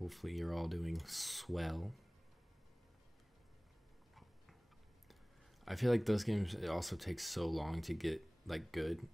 Hopefully you're all doing swell. I feel like those games it also takes so long to get like good.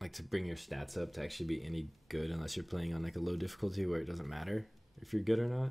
Like to bring your stats up to actually be any good unless you're playing on like a low difficulty where it doesn't matter if you're good or not.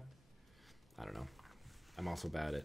I don't know. I'm also bad at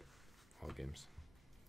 all games.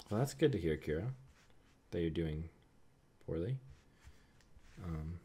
Well, that's good to hear, Kira, that you're doing poorly. Um,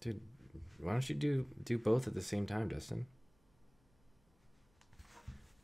dude, why don't you do do both at the same time, Dustin?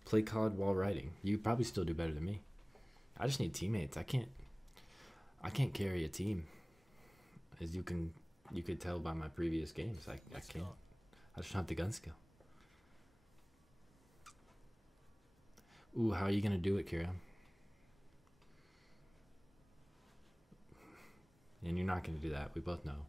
Play COD while writing. You probably still do better than me. I just need teammates. I can't. I can't carry a team, as you can you could tell by my previous games. I I can't. I just don't have the gun skill. Ooh, how are you gonna do it, Kira? And you're not gonna do that. We both know.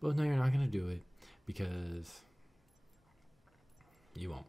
Both no, you're not gonna do it because you won't.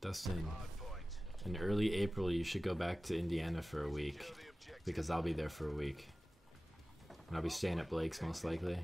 Dustin, in early April, you should go back to Indiana for a week because I'll be there for a week. And I'll be staying at Blake's most likely.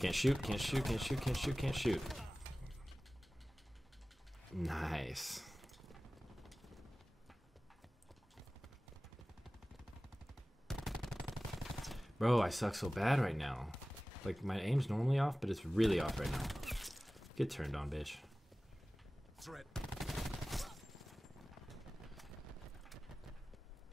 Can't shoot, can't shoot, can't shoot, can't shoot, can't shoot. Nice. Bro, I suck so bad right now. Like, my aim's normally off, but it's really off right now. Get turned on, bitch. Threat.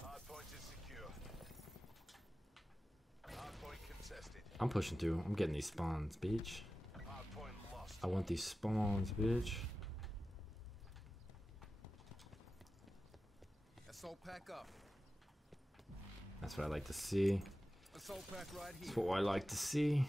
Hardpoint is secure. Hardpoint contested. I'm pushing through. I'm getting these spawns, bitch. I want these spawns, bitch. Assault pack up. That's what I like to see. Assault pack right here. That's what I like to see.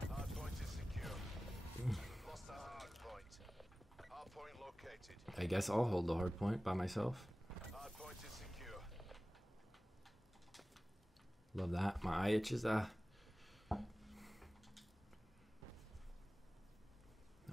Hardpoint is secure. Lost the hardpoint. Hardpoint located. I guess I'll hold the hard point by myself. Hardpoint is secure. Love that. My eye itches. Ah.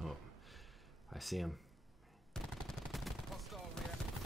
Oh, I see him.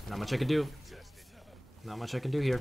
Not much I can do. Not much I can do here.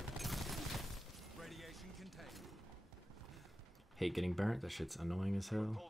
Hate getting burnt. That shit's annoying as hell.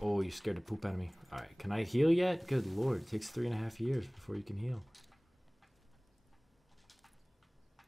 Oh, you scared the poop out of me. Alright, can I heal yet? Good lord, it takes three and a half years before you can heal.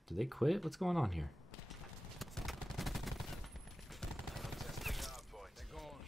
Did they quit? What's going on here?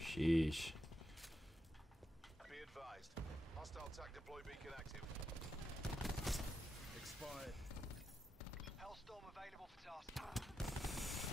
Sheesh.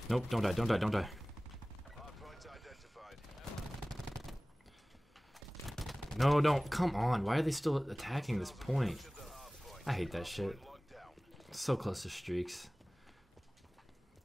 Nope, don't die, don't die, don't die. No, don't. Come on. Why are they still attacking this point? I hate that shit. So close to streaks.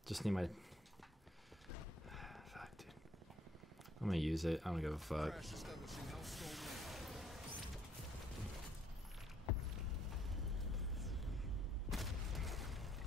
Just need my. Fuck, dude. I'm gonna use it. I don't give a fuck.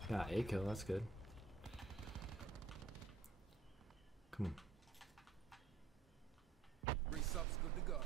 Got a kill. That's good. Come on. Resub's good to go.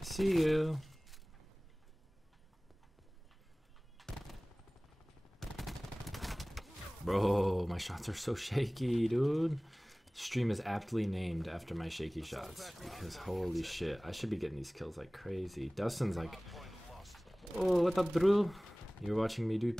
I see you. Bro, my shots are so shaky, dude. Stream is aptly named after my shaky shots because holy shit, I should be getting these kills like crazy. Dustin's like, oh, what up, Drew? You're watching me, dude.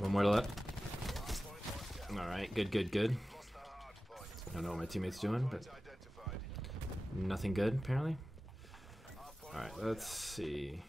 One more left. All right, good, good, good. I don't know what my teammate's doing, but nothing good apparently. Hardpoint All right, let's see.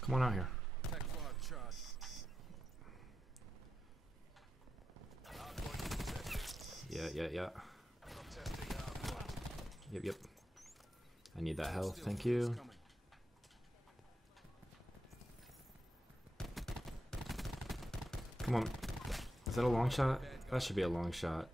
Come on out here. Yeah, yeah, yeah. Yep, yep. I need that health. Thank you. Come on. Is that a long shot? That should be a long shot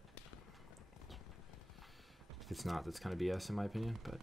it's not. That's kind of BS in my opinion, but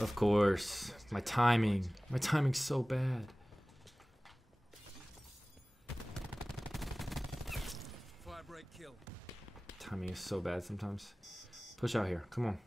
of course, my timing. My timing's so bad. Timing is so bad sometimes. Push out here. Come on.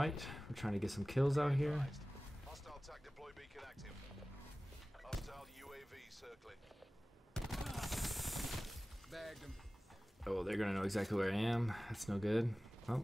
Right. We're trying to get some kills out here. Hostile TAC deploy beacon active. Hostile UAV circling. Bagged him. Oh, they're gonna know exactly where I am. That's no good. Well,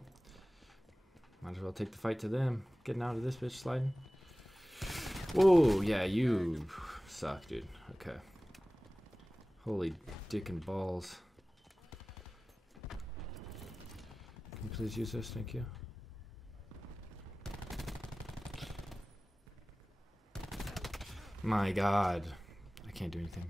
might as well take the fight to them. Getting out of this bitch sliding. Whoa, yeah, you suck, dude. Okay. Holy dick and balls. Please use this? Thank you. My god. I can't do anything.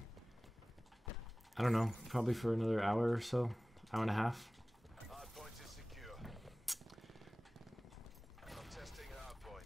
I don't know. Probably for another hour or so. Hour and a half.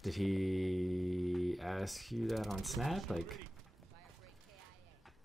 Did he ask you that on Snap? Like,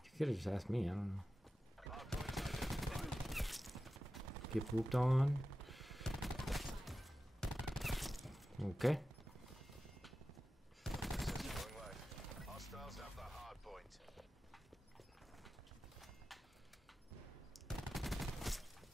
you could have just asked me. I don't know. Get pooped on. Okay. Access going live. Hostiles have the hard point.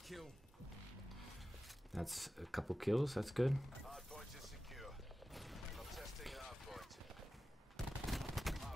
Kill. That's a couple kills. That's good.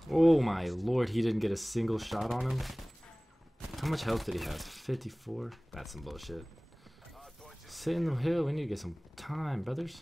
Oh my lord, he didn't get a single shot on him. How much health did he have? 54? That's some bullshit. Sit in the hill. We need to get some time, brothers.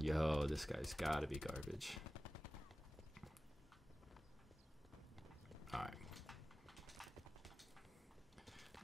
Yo, this guy's gotta be garbage. Alright.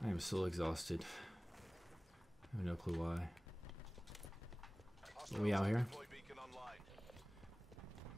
I am so exhausted. I have no clue why. Hostile we out here?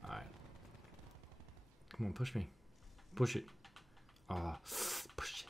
Alright. Come on, push me. Push it. Ah, push it.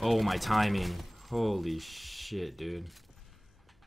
Oh, my timing. Holy shit, dude.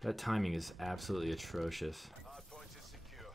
That timing is absolutely atrocious. Hard point is secure.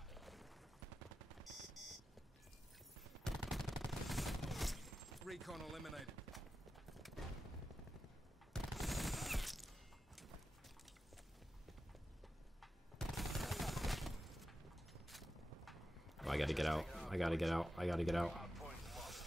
Recon eliminated. Oh, I gotta get out. I gotta get out. I gotta get out. Hard point lost.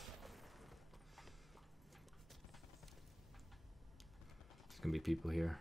There's gonna be people here.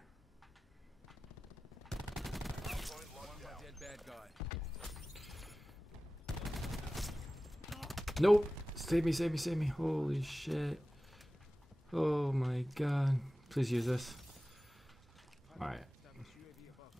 Hard point locked One down. dead bad guy. Nope. Save me, save me, save me. Holy shit. Oh my god. Please use this. Alright.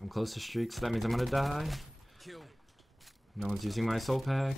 I'm close to streaks, so that means I'm gonna die. No one's using my soul pack.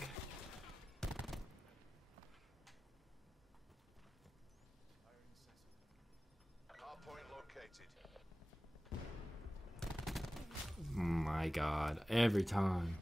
My god. Every time.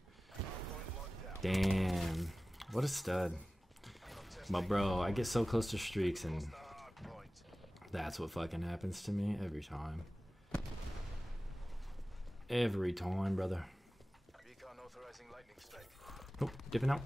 Damn. What a stud. But bro, I get so close to streaks and that's what fucking happens to me every time. Every time, brother. Nope, dipping out.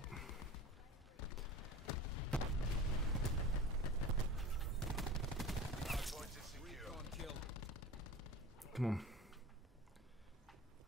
Come on.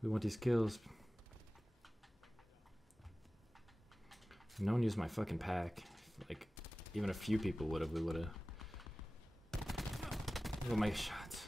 We want these kills. No one used my fucking pack. Even a few people would have. We would have. Oh my shots.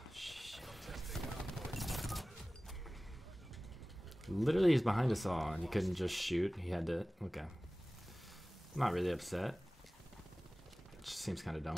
Literally, he's behind us all, and he couldn't just shoot. He had to. Okay. I'm not really upset. It just seems kind of dumb.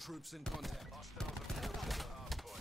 Troops in contact.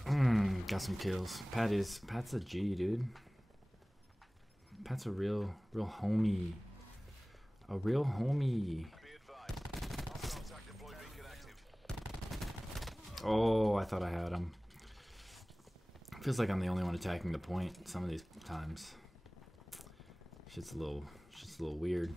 Mm, got some kills. Pat is Pat's a G, dude. Pat's a real, real homie. A real homie. Oh, I thought I had him. Feels like I'm the only one attacking the point some of these times. Shit's a little, shit's a little weird.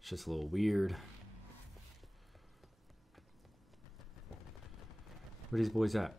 Shit's a little weird. Where these boys at?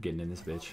Getting in this bitch.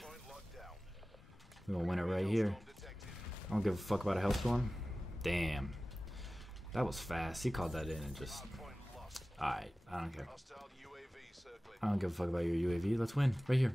We're gonna win it right here. I don't give a fuck about a hellstorm. Damn. That was fast. He called that in and just... Alright, I don't care. I don't give a fuck about your UAV. Let's win. Right here.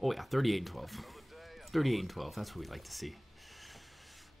Oh yeah, 38 12. Another day, another 38 and 12. That's what we like to see.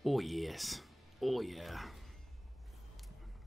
Oh, yes. Oh, yeah.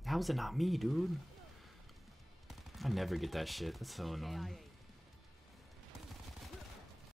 How is it not me, dude? I never get that shit. That's so annoying.